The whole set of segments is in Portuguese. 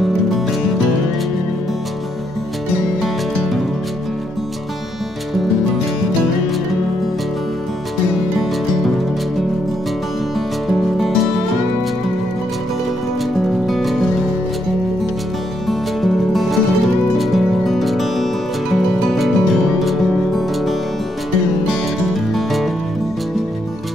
thank you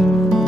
you